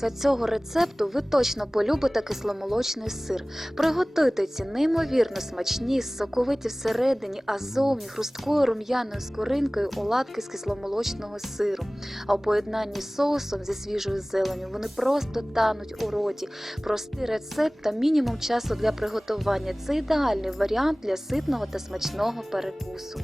Після цього рецепту ви точно полюбите кисломолочний сир. Приготуйте ці неймовірно смачні, соковиті всередині, а зовні хрусткою рум'яною скоринкою оладки з кисломолочного сиру. А у поєднанні з соусом зі свіжою зеленю вони просто тануть у роті. Простий рецепт та мінімум часу для приготування це ідеальний варіант для ситного та смачного перекусу.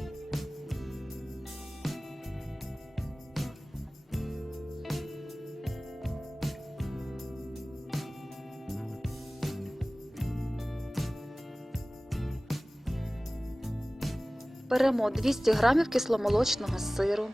Беремо 200 г кисломолочного сиру,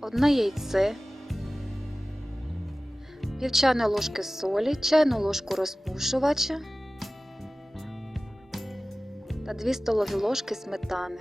одне яйце, пів ложки солі, чайну ложку розпушувача та 2 столові ложки сметани.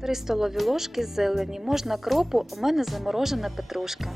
Три столові ложки зелені, можна кропу, у мене заморожена петрушка.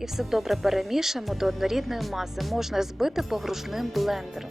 І все добре перемішуємо до однорідної маси. Можна збити погружним блендером.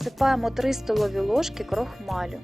Всипаємо 3 столові ложки крохмалю.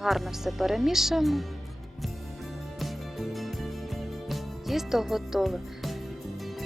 Гарно все перемішуємо. Тісто готове.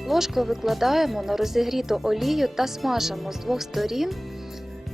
Ложкою викладаємо на розігріту олію та смажимо з двох сторін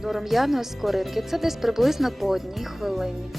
до рум'яної скоринки. Це десь приблизно по одній хвилині.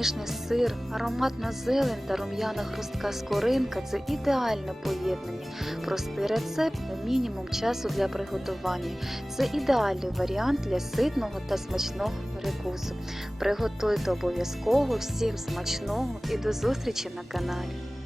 Ніжний сир, ароматна зелень та рум'яна хрустка скоринка це ідеальне поєднання. Простий рецепт та мінімум часу для приготування. Це ідеальний варіант для ситного та смачного перекусу. Приготуйте обов'язково всім смачного і до зустрічі на каналі.